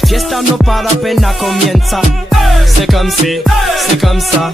La fiesta no para apenas comienza. C'est comme si, c'est comme ça,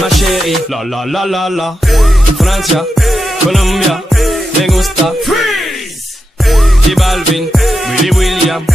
ma chérie. La la la la la. Francia, Colombia, me gusta. Freeze. J Balvin, Willy William,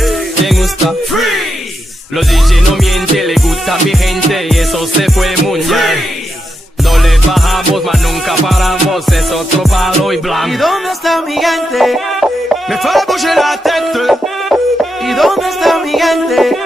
me gusta. Freeze. Los DJ no mienten, le gusta a mi gente y eso se fue muy bien. No le bajamos, mas nunca paramos, es otro palo y ¿Y blanco. dónde está mi gente? Me fait bouger la tête. ¿Y dónde está mi gente?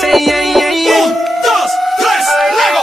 Sí, yeah, yeah, yeah. Un, dos, tres, Lego.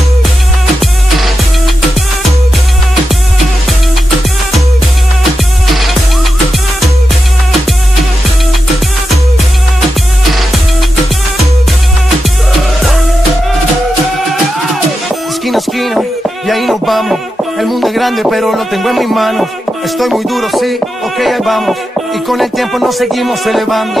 Esquina esquina, y ahí nos vamos. El mundo es grande, pero lo tengo en mis manos. Estoy muy duro, sí, ok, ahí vamos. Y con el tiempo nos seguimos elevando.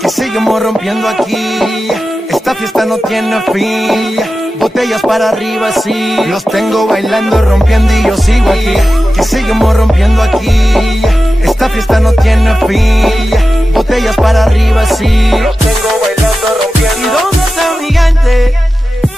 Que seguimos rompiendo aquí. Esta fiesta no tiene fin. Botellas para arriba, sí. Los tengo bailando, rompiendo y yo sigo aquí. Que seguimos rompiendo aquí. Esta fiesta no tiene fin. Botellas para arriba, sí. Los tengo bailando, rompiendo. ¿Y dónde está mi gente?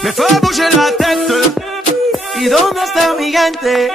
Me fait bouger la tête. ¿Y dónde está mi gente?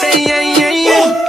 Sí, yeah, yeah, yeah.